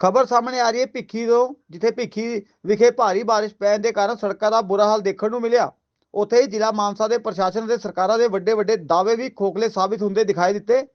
ਖਬਰ ਸਾਹਮਣੇ ਆ ਰਹੀ ਹੈ ਭਿੱਖੀ ਤੋਂ, ਜਿੱਥੇ ਭਿੱਖੀ ਵਿਖੇ ਭਾਰੀ ਬਾਰਿਸ਼ ਪੈਣ ਦੇ ਕਾਰਨ ਸੜਕਾਂ ਦਾ ਬੁਰਾ ਹਾਲ ਦੇਖਣ ਨੂੰ ਮਿਲਿਆ। ਉੱਥੇ ਹੀ ਜ਼ਿਲ੍ਹਾ ਮਾਨਸਾ ਦੇ ਪ੍ਰਸ਼ਾਸਨ ਅਤੇ ਸਰਕਾਰਾਂ ਦੇ ਵੱਡੇ ਵੱਡੇ ਦਾਅਵੇ ਵੀ ਖੋਖਲੇ ਸਾਬਿਤ ਹੁੰਦੇ ਦਿਖਾਈ ਦਿੱਤੇ।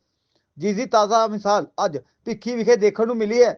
ਜਿਸ ਦੀ ਤਾਜ਼ਾ ਮਿਸਾਲ ਅੱਜ ਭਿੱਖੀ ਵਿਖੇ ਦੇਖਣ ਨੂੰ ਮਿਲੀ ਹੈ।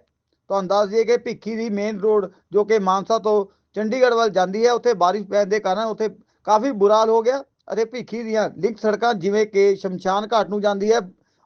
ਤੁਹਾਨੂੰ ਦੱਸ ਦਈਏ ਕਿ ਭਿੱਖੀ ਦੀ ਮੇਨ ਰੋਡ ਜੋ ਕਿ ਮਾਨਸਾ ਤੋਂ ਚੰਡੀਗੜ੍ਹ ਵੱਲ ਜਾਂਦੀ ਹੈ, ਉੱਥੇ ਬਾਰਿਸ਼ ਪੈਣ ਦੇ ਕਾਰਨ ਉੱਥੇ ਕਾਫੀ ਬੁਰਾ ਹਾਲ ਹੋ ਗਿਆ ਅਤੇ ਭਿੱਖੀ ਦੀਆਂ ਲਿੰਕ ਸੜਕਾਂ ਜਿਵੇਂ ਕਿ ਸ਼ਮਸ਼ਾਨ ਘਾਟ ਨੂੰ ਜਾਂਦੀ ਹੈ,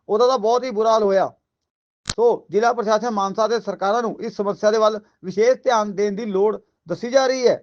ਉਹਦਾ ਤਾਂ ਬਹੁਤ ਹੀ ਬੁਰਾ ਹਾਲ ਹੋਇਆ। ਸੋ ਜ਼ਿਲ੍ਹਾ ਪ੍ਰਸ਼ਾਸਨ ਮਾਨਸਾ ਦੇ ਸਰਕਾਰਾਂ ਨੂੰ ਇਸ ਸਮੱਸਿਆ ਦੇ ਵੱਲ ਵਿਸ਼ੇਸ਼ ਧਿਆਨ ਦੇਣ ਦੀ ਲੋੜ ਦੱਸੀ ਜਾ ਰਹੀ ਹੈ।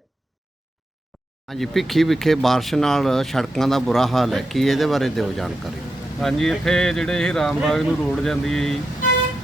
ਹਾਂਜੀ ਭਿੱਖੀ ਵਿਖੇ ਬਾਰਿਸ਼ ਨਾਲ ਸੜਕਾਂ ਦਾ ਬੁਰਾ ਹਾਲ ਹੈ। ਕੀ ਇਹਦੇ ਬਾਰੇ ਦਿਓ ਜਾਣਕਾਰੀ? ਹਾਂਜੀ ਇੱਥੇ ਜਿਹੜੇ ਇਹ ਰਾਮਬਾਗ ਨੂੰ ਰੋਡ ਜਾਂਦੀ ਹੈ ਜੀ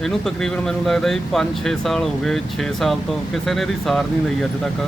ਇਹਨੂੰ ਤਕਰੀਬਨ ਮੈਨੂੰ ਲੱਗਦਾ ਜੀ 5-6 ਸਾਲ ਹੋ ਗਏ 6 ਸਾਲ ਤੋਂ ਕਿਸੇ ਨੇ ਇਹਦੀ ਸਾਰ ਨਹੀਂ ਲਈ ਅੱਜ ਤੱਕ।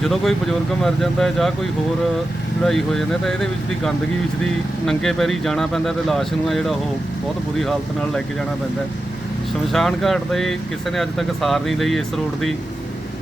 ਜਦੋਂ ਕੋਈ ਬਜ਼ੁਰਗ ਮਰ ਜਾਂਦਾ ਹੈ ਜਾਂ ਕੋਈ ਹੋਰ ਲੜਾਈ ਹੋ ਜਾਂਦੀ ਹੈ ਤਾਂ ਇਹਦੇ ਵਿੱਚ ਦੀ ਗੰਦਗੀ ਵਿੱਚ ਦੀ ਨੰਗੇ ਪੈਰੀ ਜਾਣਾ ਪੈਂਦਾ ਤੇ ਲਾਸ਼ ਨੂੰ ਆ ਜਿਹੜਾ ਉਹ ਬਹੁਤ ਬੁਰੀ ਹਾਲਤ ਨਾਲ ਲੈ ਕੇ ਜਾਣਾ ਪੈਂਦਾ ਹੈ। ਸ਼ਮਸ਼ਾਨ ਘਾਟ ਦੇ ਕਿਸੇ ਨੇ ਅੱਜ ਤੱਕ ਸਾਰ ਨਹੀਂ ਲਈ ਇਸ ਰੋਡ ਦੀ।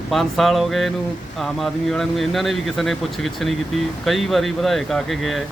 5 ਸਾਲ ਹੋ ਗਏ ਇਹਨੂੰ, ਆਮ ਆਦਮੀ ਵਾਲਿਆਂ ਨੂੰ, ਇਹਨਾਂ ਨੇ ਵੀ ਕਿਸੇ ਨੇ ਪੁੱਛਗਿੱਛ ਨਹੀਂ ਕੀਤੀ। ਕਈ ਵਾਰੀ ਵਿਧਾਇਕ ਆ ਕੇ ਗਏ,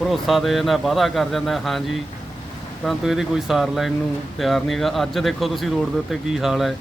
ਭਰੋਸਾ ਦੇ ਜਾਂਦਾ ਵਾਅਦਾ ਕਰ ਜਾਂਦਾ ਹਾਂਜੀ ਪਰੰਤੂ ਇਹਦੀ ਕੋਈ ਸਾਰ ਲੈਣ ਨੂੰ ਤਿਆਰ ਨਹੀਂ ਹੈਗਾ। ਅੱਜ ਦੇਖੋ ਤੁਸੀਂ ਰੋਡ ਦੇ ਉੱਤੇ ਕੀ ਹਾਲ ਹੈ।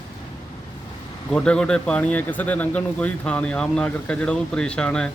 ਗੋਡੇ ਗੋਡੇ ਪਾਣੀ ਹੈ, ਕਿਸੇ ਦੇ ਲੰਘਣ ਨੂੰ ਕੋਈ ਥਾਂ ਨਹੀਂ। ਆਮ ਨਾਗਰਿਕ ਹੈ ਜਿਹੜਾ ਉਹ ਪਰੇਸ਼ਾਨ ਹੈ।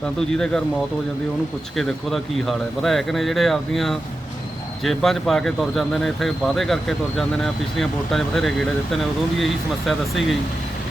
ਪਰੰਤੂ ਜਿਹਦੇ ਘਰ ਮੌਤ ਹੋ ਜਾਂਦੀ ਉਹਨੂੰ ਪੁੱਛ ਕੇ ਦੇਖੋ ਦਾ ਕੀ ਹਾਲ ਹੈ। ਵਿਧਾਇਕ ਨੇ ਜਿਹੜੇ ਆਪਦੀਆਂ ਜੇਬਾਂ 'ਚ ਪਾ ਕੇ ਤੁਰ ਜਾਂਦੇ ਨੇ, ਇੱਥੇ ਵਾਅਦੇ ਕਰਕੇ ਤੁਰ ਜਾਂਦੇ ਨੇ, ਪਿਛਲੀਆਂ ਵੋਟਾਂ 'ਚ ਬਥੇਰੇ ਗੇੜੇ ਦਿੱਤੇ ਨੇ, ਉਦੋਂ ਵੀ ਇਹੀ ਸਮੱਸਿਆ ਦੱਸੀ ਗਈ।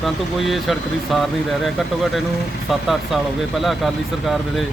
ਪਰੰਤੂ ਕੋਈ ਇਹ ਸੜਕ ਦੀ ਸਾਰ ਨਹੀਂ ਲੈ ਰਿਹਾ। ਘੱਟੋ ਘੱਟ ਇਹਨੂੰ 7-8 ਸਾਲ ਹੋ ਗਏ। ਪਹਿਲਾਂ ਅਕਾਲੀ ਸਰਕਾਰ ਵੇਲੇ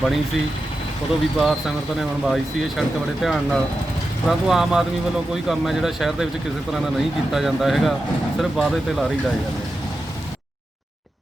ਬਣੀ ਸੀ, ਉਦੋਂ ਵੀ ਬਾਹਰ ਸੰਗਤ ਨੇ ਬਣਵਾਈ ਸੀ ਇਹ ਸੜਕ ਬੜੇ ਧਿਆਨ ਨਾਲ। ਪਰੰਤੂ ਆਮ ਆਦਮੀ ਵੱਲੋਂ ਕੋਈ ਕੰਮ ਹੈ ਜਿਹੜਾ ਸ਼ਹਿਰ ਦੇ ਵਿੱਚ ਕਿਸੇ ਤਰ੍ਹਾਂ ਦਾ ਨਹੀਂ ਕੀਤਾ ਜਾਂਦਾ ਹੈਗਾ, ਸਿਰਫ ਵਾਅਦੇ ਤੇ ਲਾਰੀ ਲਾਏ ਜਾਂਦੇ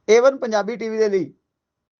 ਏਵਨ ਪੰਜਾਬੀ ਟੀਵੀ ਦੇ ਲਈ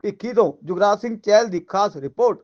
ਭਿੱਖੀ ਤੋਂ ਜੁਗਰਾਜ ਸਿੰਘ ਚਹਿਲ ਦੀ ਖਾਸ ਰਿਪੋਰਟ।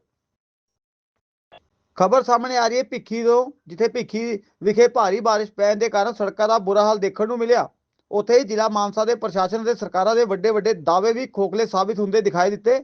ਖਬਰ ਸਾਹਮਣੇ ਆ ਰਹੀ ਹੈ ਭਿੱਖੀ ਤੋਂ, ਜਿੱਥੇ ਭਿੱਖੀ ਵਿਖੇ ਭਾਰੀ ਬਾਰਿਸ਼ ਪੈਣ ਦੇ ਕਾਰਨ ਸੜਕਾਂ ਦਾ ਬੁਰਾ ਹਾਲ ਦੇਖਣ ਨੂੰ ਮਿਲਿਆ। ਉੱਥੇ ਹੀ ਜ਼ਿਲ੍ਹਾ ਮਾਨਸਾ ਦੇ ਪ੍ਰਸ਼ਾਸਨ ਅਤੇ ਸਰਕਾਰਾਂ ਦੇ ਵੱਡੇ ਵੱਡੇ ਦਾਅਵੇ ਵੀ ਖੋਖਲੇ ਸਾਬਿਤ ਹੁੰਦੇ ਦਿਖਾਈ ਦਿੱਤੇ।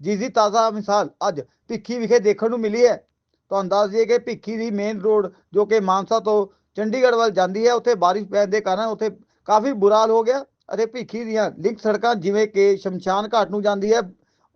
ਜਿਸ ਦੀ ਤਾਜ਼ਾ ਮਿਸਾਲ ਅੱਜ ਭਿੱਖੀ ਵਿਖੇ ਦੇਖਣ ਨੂੰ ਮਿਲੀ ਹੈ। ਤੁਹਾਨੂੰ ਦੱਸ ਦਈਏ ਕਿ ਭਿੱਖੀ ਦੀ ਮੇਨ ਰੋਡ ਜੋ ਕਿ ਮਾਨਸਾ ਤੋਂ ਚੰਡੀਗੜ੍ਹ ਵੱਲ ਜਾਂਦੀ ਹੈ, ਉੱਥੇ ਬਾਰਿਸ਼ ਪੈਣ ਦੇ ਕਾਰਨ ਉੱਥੇ ਕਾਫੀ ਬੁਰਾ ਹਾਲ ਹੋ ਗਿਆ ਅਤੇ ਭਿੱਖੀ ਦੀਆਂ ਲਿੰਕ ਸੜਕਾਂ ਜਿਵੇਂ ਕਿ ਸ਼ਮਸ਼ਾਨ ਘਾਟ ਨੂੰ ਜਾਂਦੀ ਹੈ,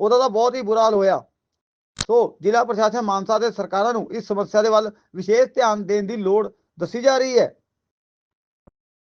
ਉਹਦਾ ਤਾਂ ਬਹੁਤ ਹੀ ਬੁਰਾ ਹਾਲ ਹੋਇਆ। ਸੋ ਜ਼ਿਲ੍ਹਾ ਪ੍ਰਸ਼ਾਸਨ ਮਾਨਸਾ ਦੇ ਸਰਕਾਰਾਂ ਨੂੰ ਇਸ ਸਮੱਸਿਆ ਦੇ ਵੱਲ ਵਿਸ਼ੇਸ਼ ਧਿਆਨ ਦੇਣ ਦੀ ਲੋੜ ਦੱਸੀ ਜਾ ਰਹੀ ਹੈ।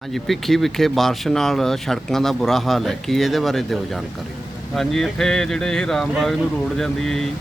ਹਾਂਜੀ ਭਿੱਖੀ ਵਿਖੇ ਬਾਰਿਸ਼ ਨਾਲ ਸੜਕਾਂ ਦਾ ਬੁਰਾ ਹਾਲ ਹੈ। ਕੀ ਇਹਦੇ ਬਾਰੇ ਦਿਓ ਜਾਣਕਾਰੀ? ਹਾਂਜੀ ਇੱਥੇ ਜਿਹੜੇ ਇਹ ਰਾਮਬਾਗ ਨੂੰ ਰੋਡ ਜਾਂਦੀ ਹੈ ਜੀ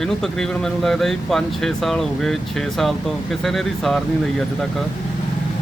ਇਹਨੂੰ ਤਕਰੀਬਨ ਮੈਨੂੰ ਲੱਗਦਾ ਜੀ 5-6 ਸਾਲ ਹੋ ਗਏ 6 ਸਾਲ ਤੋਂ ਕਿਸੇ ਨੇ ਇਹਦੀ ਸਾਰ ਨਹੀਂ ਲਈ ਅੱਜ ਤੱਕ।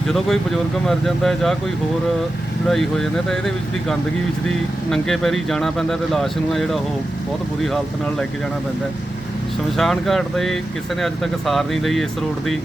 ਜਦੋਂ ਕੋਈ ਬਜ਼ੁਰਗ ਮਰ ਜਾਂਦਾ ਹੈ ਜਾਂ ਕੋਈ ਹੋਰ ਲੜਾਈ ਹੋ ਜਾਂਦੀ ਹੈ ਤਾਂ ਇਹਦੇ ਵਿੱਚ ਦੀ ਗੰਦਗੀ ਵਿੱਚ ਦੀ ਨੰਗੇ ਪੈਰੀ ਜਾਣਾ ਪੈਂਦਾ ਤੇ ਲਾਸ਼ ਨੂੰ ਆ ਜਿਹੜਾ ਉਹ ਬਹੁਤ ਬੁਰੀ ਹਾਲਤ ਨਾਲ ਲੈ ਕੇ ਜਾਣਾ ਪੈਂਦਾ ਹੈ। ਸ਼ਮਸ਼ਾਨ ਘਾਟ ਦੇ ਕਿਸੇ ਨੇ ਅੱਜ ਤੱਕ ਸਾਰ ਨਹੀਂ ਲਈ ਇਸ ਰੋਡ ਦੀ।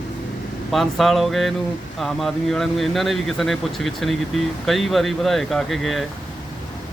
5 ਸਾਲ ਹੋ ਗਏ ਇਹਨੂੰ, ਆਮ ਆਦਮੀ ਵਾਲਿਆਂ ਨੂੰ, ਇਹਨਾਂ ਨੇ ਵੀ ਕਿਸੇ ਨੇ ਪੁੱਛ ਗਿੱਛ ਨਹੀਂ ਕੀਤੀ। ਕਈ ਵਾਰੀ ਵਿਧਾਇਕ ਆ ਕੇ ਗਏ,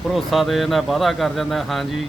ਭਰੋਸਾ ਦੇ ਜਾਂਦਾ ਵਾਅਦਾ ਕਰ ਜਾਂਦਾ ਹਾਂਜੀ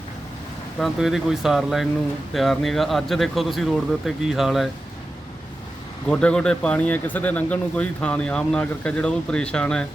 ਪਰੰਤੂ ਇਹਦੀ ਕੋਈ ਸਾਰ ਲੈਣ ਨੂੰ ਤਿਆਰ ਨਹੀਂ ਹੈਗਾ। ਅੱਜ ਦੇਖੋ ਤੁਸੀਂ ਰੋਡ ਦੇ ਉੱਤੇ ਕੀ ਹਾਲ ਹੈ। ਗੋਡੇ ਗੋਡੇ ਪਾਣੀ ਹੈ, ਕਿਸੇ ਦੇ ਲੰਘਣ ਨੂੰ ਕੋਈ ਥਾਂ ਨਹੀਂ। ਆਮ ਨਾਗਰਿਕ ਹੈ ਜਿਹੜਾ ਉਹ ਪਰੇਸ਼ਾਨ ਹੈ।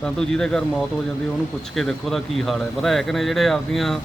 ਪਰੰਤੂ ਜਿਹਦੇ ਘਰ ਮੌਤ ਹੋ ਜਾਂਦੀ, ਉਹਨੂੰ ਪੁੱਛ ਕੇ ਦੇਖੋ ਦਾ ਕੀ ਹਾਲ ਹੈ। ਵਿਧਾਇਕ ਨੇ ਜਿਹੜੇ ਆਪਦੀਆਂ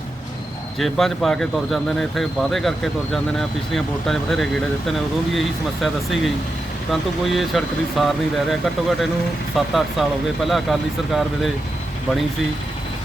ਜੇਬਾਂ 'ਚ ਪਾ ਕੇ ਤੁਰ ਜਾਂਦੇ ਨੇ, ਇੱਥੇ ਵਾਅਦੇ ਕਰਕੇ ਤੁਰ ਜਾਂਦੇ ਨੇ, ਪਿਛਲੀਆਂ ਵੋਟਾਂ 'ਚ ਬਥੇਰੇ ਗੇੜੇ ਦਿੱਤੇ ਨੇ, ਉਦੋਂ ਵੀ ਇਹੀ ਸਮੱਸਿਆ ਦੱਸੀ ਗਈ। ਪਰੰਤੂ ਕੋਈ ਇਹ ਸੜਕ ਦੀ ਸਾਰ ਨਹੀਂ ਲੈ ਰਿਹਾ। ਘੱਟੋ ਘੱਟ ਇਹਨੂੰ 7-8 ਸਾਲ ਹੋ ਗਏ। ਪਹਿਲਾਂ ਅਕਾਲੀ ਸਰਕਾਰ ਵੇਲੇ ਬਣੀ ਸੀ,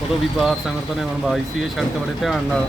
ਉਦੋਂ ਵੀ ਬਾਹਰ ਸੰਗਤ ਨੇ ਬਣਵਾਈ ਸੀ ਇਹ ਸੜਕ ਬੜੇ ਧਿਆਨ ਨਾਲ।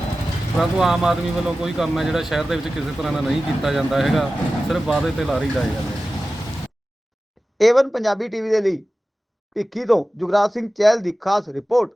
ਪਰੰਤੂ ਆਮ ਆਦਮੀ ਵੱਲੋਂ ਕੋਈ ਕੰਮ ਹੈ ਜਿਹੜਾ ਸ਼ਹਿਰ ਦੇ ਵਿੱਚ ਕਿਸੇ ਤਰ੍ਹਾਂ ਦਾ ਨਹੀਂ ਕੀਤਾ ਜਾਂਦਾ ਹੈਗਾ, ਸਿਰਫ ਵਾਅਦੇ ਤੇ ਲਾਰੀ ਲਾਏ ਜਾਂਦੇ ਏਵਨ ਪੰਜਾਬੀ ਟੀਵੀ ਦੇ ਲਈ, ਭਿੱਖੀ ਤੋਂ ਜੁਗਰਾਜ ਸਿੰਘ ਚਹਿਲ ਦੀ ਖਾਸ ਰਿਪੋਰਟ।